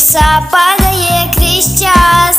падає крізь час,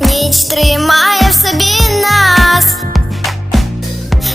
ніч тримає в собі нас,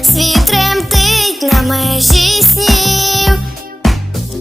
світ тремтить на межі снів,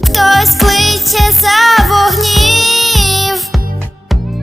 хтось кличе за вогнів.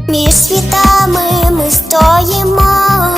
Між світами ми стоїмо,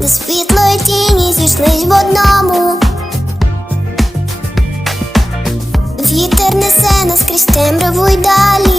де світло і тіні зійшлись в одному. Вітер несе нас крізь темряву й далі,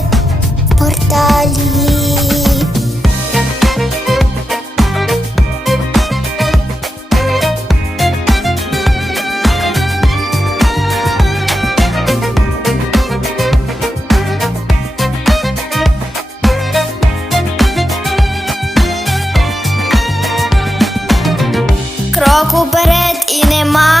Крок уперед і нема.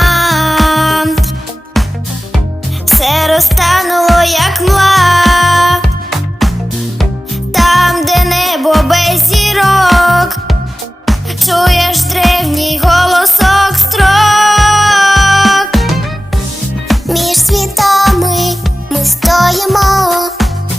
Все розтануло, як мла. Там, де небо без зірок, чуєш древній голосок строк. Між світами ми стоїмо,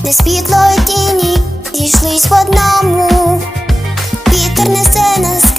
де світло і тіні зійшлись в одному. Вітер несе нас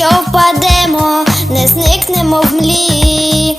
Якщо впадемо, не зникнемо в млі,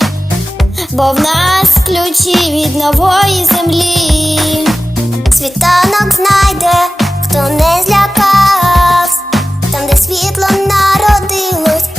бо в нас ключі від нової землі. Світанок знайде, хто не злякався, там, де світло народилось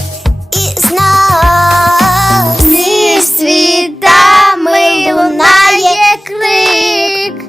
і з нас. Між світами лунає крик,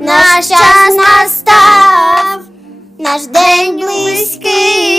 наш час настав. Наш день близький,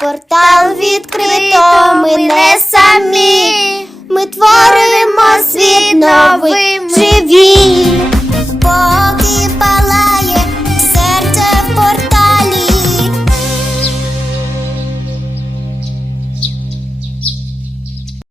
портал відкрито, ми не самі, ми творимо світ новий живі.